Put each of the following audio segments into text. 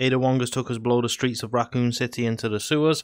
Ada Wong has took us below the streets of Raccoon City into the sewers.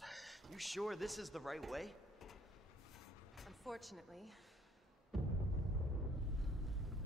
You sure this is the right way? Unfortunately.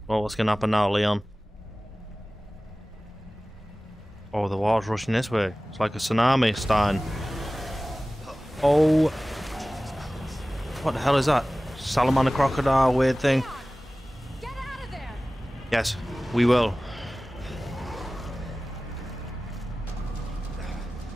Well, what's gonna happen now, Leon? Oh, the water's rushing this way. It's like a tsunami starting. Oh. What the hell is that? Salamander crocodile weird thing. Get out of there! Yes, we will.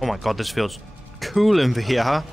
Oh my god, this feels cool in VR.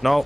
No.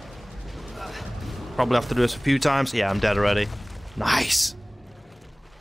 Probably have to do this a few times. Yeah, I'm dead already. Nice.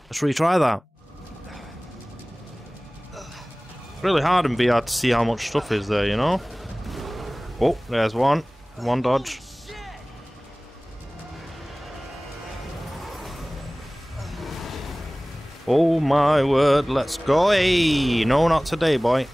Let's retry that. Really hard in VR to see how much stuff is there, you know? Oh, there's one. One dodge. Oh my word, let's go. Hey, no, not today, boy.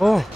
Oh.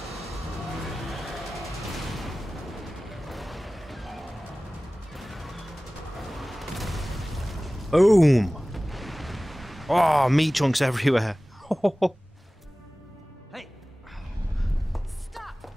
Boom. Oh, meat chunks everywhere. Hey, Stop!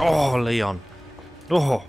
Oh, Leon. Oh.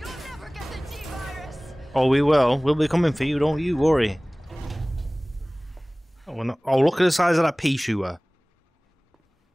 You'll never get the T-virus! Oh, we will. We'll be coming for you, don't you worry. Oh, look at the size of that pea shooter.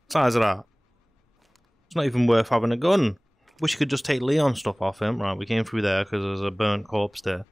Size of that. It's not even worth having a gun. Wish you could just take Leon stuff off him. Right, we came through there because there's a burnt corpse there.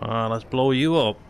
Ah, let's blow you up.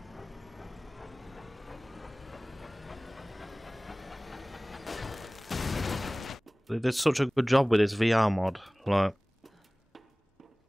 They did such a good job with this VR mod. Like,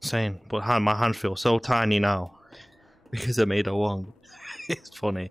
insane. But hand, my hands feel so tiny now because I made a wong. it's funny.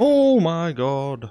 Oh my god.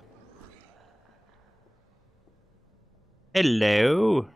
Hello.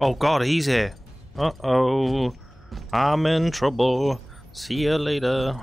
Oh god, he's here. Uh oh. I'm in trouble. See you later.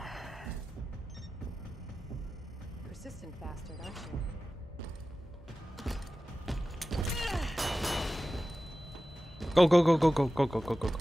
Go, go, go, go, go, go, go, go, go. go.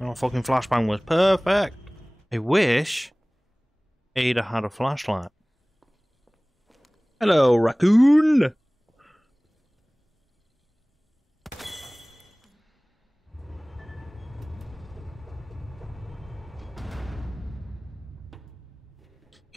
Oh, fucking flashbang was perfect. I wish Ada had a flashlight. Hello, raccoon.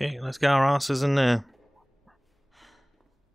Okay, let's get our asses in there.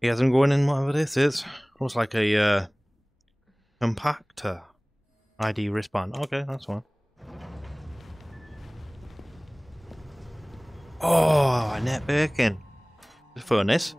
He hasn't going in whatever this is. Looks like a uh, compactor ID wristband. Okay, that's fine. Oh, Annette Birkin. Furnace.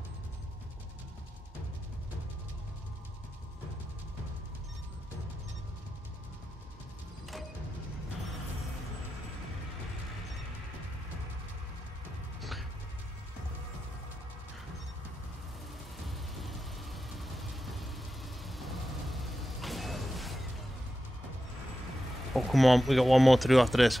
Oh, come on. We got one more to do after this.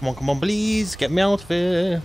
Come on, come on, please. Get me out of here.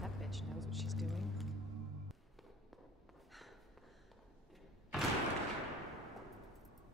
That bitch knows what she's.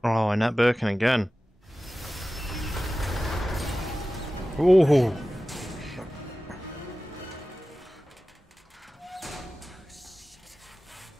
Oh, Annette Birkin again.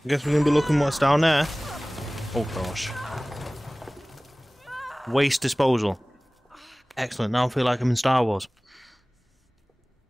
Oh. Guess we're gonna be looking what's down there. Oh gosh. Waste disposal. Excellent. Now I feel like I'm in Star Wars.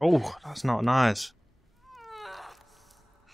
Oh, that's not nice.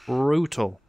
Brutal.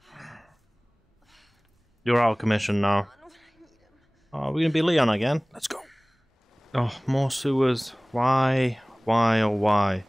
You're out of commission now. Oh, we're gonna be Leon again. Let's go. Oh, more sewers. Why? Why oh why?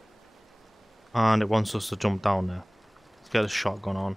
And it wants us to jump down there. Let's get a shotgun on.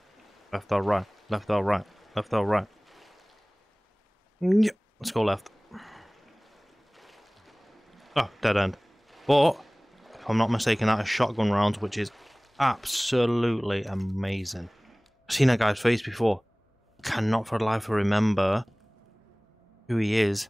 Left or right? Left or right? Left or right? Mm, yep. Let's go left. Oh, dead end. But, if I'm not mistaken, that is a shotgun rounds, which is absolutely amazing. I've seen that guy's face before. Cannot for the life of remember who he is.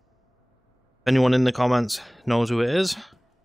If anyone in the comments knows who it is,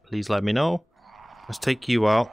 please let me know. Let's take you out.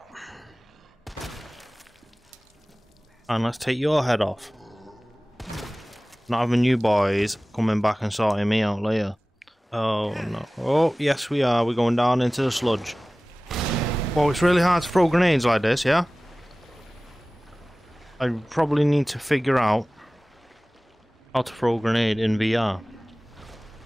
And let's take your head off. Not having you boys coming back and sorting me out later. Oh no. Oh, yes we are. We're going down into the sludge. Well, it's really hard to throw grenades like this, yeah? I probably need to figure out how to throw a grenade in VR.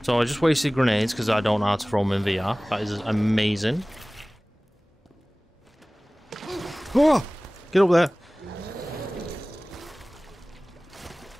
So I just wasted grenades because I don't know how to throw them in VR. That is amazing. Oh, get up there.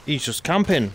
He's just camping.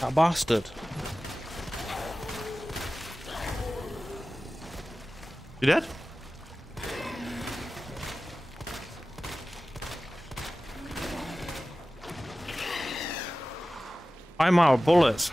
That bastard. You dead? I'm out of bullets.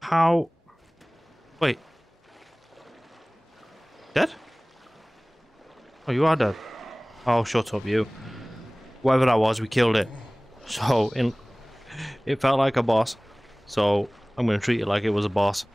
How? Wait. Dead? Oh, you are dead. Oh, shut up, you. Whatever that was, we killed it. So, in, it felt like a boss. So, I'm going to treat it like it was a boss.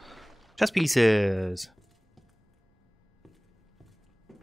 Chess pieces. I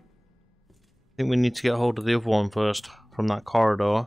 think we need to get hold of the other one first from that corridor.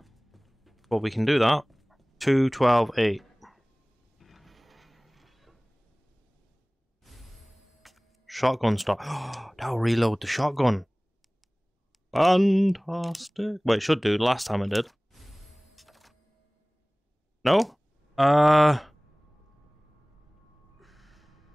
But we can do that. 2, 12, 8. Shotgun stock. That'll reload the shotgun. Fantastic. Wait, it should do. Last time I did. No? Uh...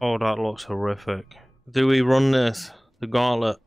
Oh, that looks horrific. Do we run this? The gauntlet?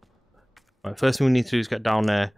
Right, first thing we need to do is get down there.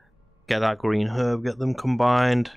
Get that green herb. Get them combined.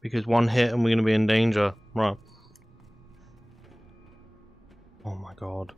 Because one hit and we're going to be in danger. Right. Oh my god.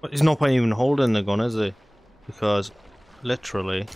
But he's no point even holding the gun, is he? Because, literally...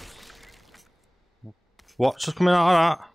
What's just coming out of that?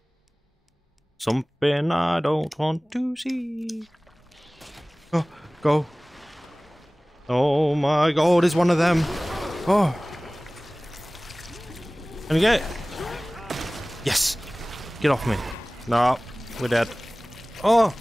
Something I don't want to see. Go, go. Oh my god, it's one of them. Oh. Can you get it? Yes! Get off me. No, we're dead. Oh!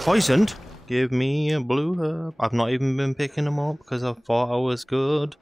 Poisoned? Give me a blue herb. I've not even been picking them up because I thought I was good.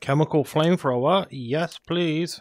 Chemical flamethrower? Yes, please.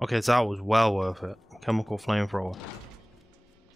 Okay, so that was well worth it. Chemical flamethrower.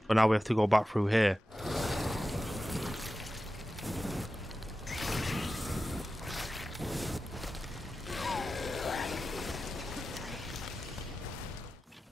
But now we have to go back through here.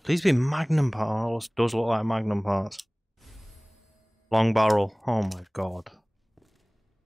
These be magnum parts. Does look like magnum parts. Long barrel. Oh my god.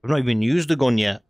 We've not even used the gun yet.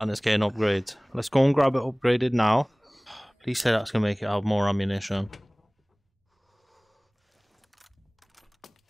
And it's getting upgrades. Let's go and grab it upgraded now. Please say that's going to make it have more ammunition.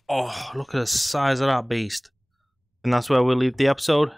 Oh, look at the size of that beast. And that's where we'll leave the episode.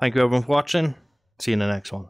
Thank you everyone for watching. See you in the next one.